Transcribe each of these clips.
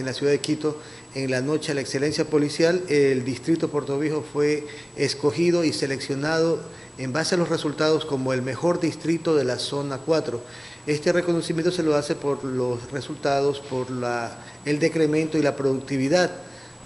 En la ciudad de Quito, en la noche a la excelencia policial, el distrito Puerto Viejo fue escogido y seleccionado en base a los resultados como el mejor distrito de la zona 4. Este reconocimiento se lo hace por los resultados, por el decremento y la productividad,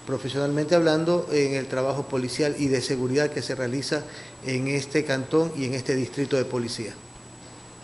profesionalmente hablando, en el trabajo policial y de seguridad que se realiza en este cantón y en este distrito de policía.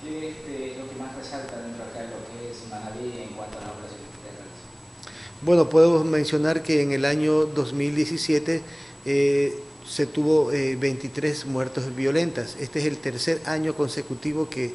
¿Qué es este, lo que más resalta dentro acá de lo que es Manaví en cuanto a la operación Bueno, puedo mencionar que en el año 2017 eh, se tuvo 23 eh, muertes violentas. Este es el tercer año consecutivo que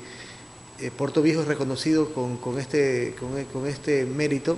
eh, Puerto Viejo es reconocido con, este, con, este mérito,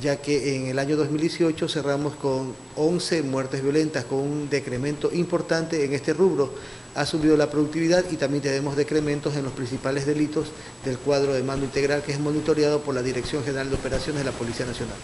ya que en el año 2018 cerramos con 11 muertes violentas, con un decremento importante en este rubro. Ha subido la productividad y también tenemos decrementos en los principales delitos del cuadro de mando integral que es monitoreado por la Dirección General de Operaciones de la Policía Nacional.